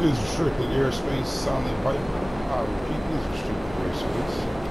Is restricted airspace sounding pipe. Uh, I repeat, is restricted airspace.